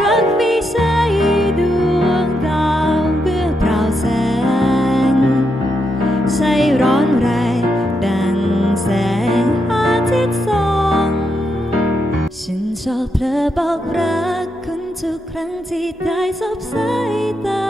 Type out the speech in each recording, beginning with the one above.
รักไม่ใช่ดวงดาวเบื้อเปล่าแสง ใช่ร้อนแรงดังแสงอาทิตย์ส่องฉันชอบเพอบอกรักคุณทุกครั้งที่ได้สบสายตา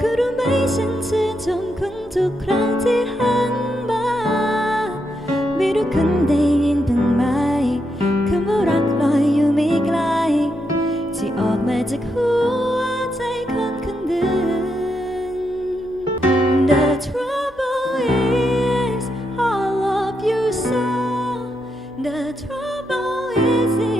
คือรู้ไหมฉันชื่นชมคุณทุกครั้งที่หันมา ไม่รู้คุณได้ ออกมาจากหัวใจคนคนเดิม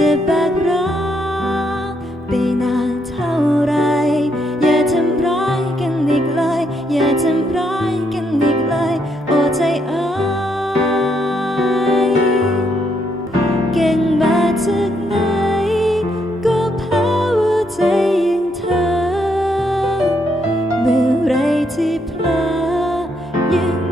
จะแบกรักไปนานเท่าไร อย่าทำร้ายกันอีกเลย อย่าทำร้ายกันอีกเลย โอ้ใจเอ๋ยเก่งมาถึงไห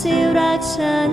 ที่รักฉัน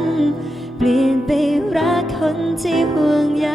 เปลี่ยนไปรักคนที่ห่วงใย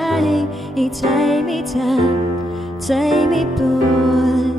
อีใจไม่จ็บใจไม่ปวด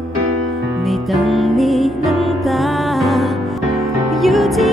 ไม่ต้องมีน้ำตาอยู่ที่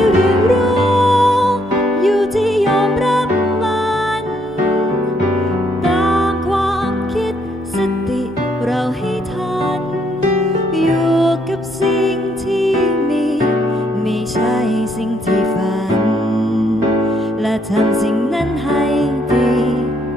และทำสิ่งนั้นให้ดี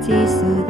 ที่สุด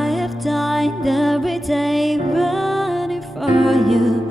I have died every day running for you.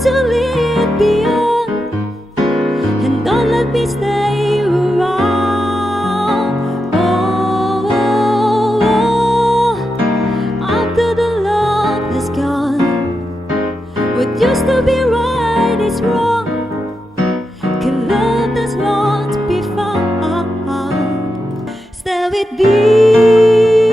To lead beyond.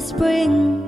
spring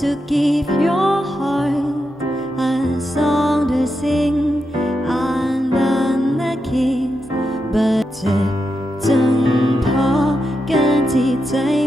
to give your heart a song to sing. And then the kings but 这灯泡跟几盏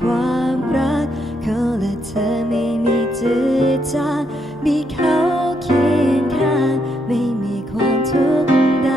ความรัก เขาและเธอไม่มีจืดจางมีเขาเคียงข้าง ไม่มีความทุกข์ใด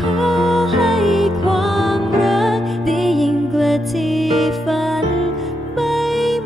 ขอให้ความรักดียิ่งกว่าที่ฝัน ไม่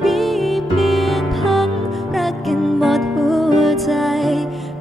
มีเปลี่ยนพันรักกันหมดหัวใจ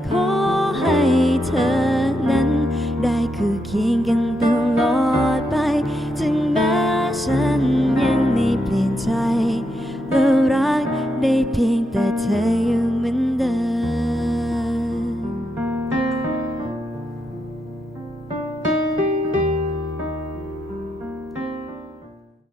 ขอให้เธอนั้น ได้คือเคียงกันตลอดไป ถึงแม้ฉันยัง ไม่เปลี่ยนใจและรักได้เพียงแต่เธออยู่เหมือนเดิม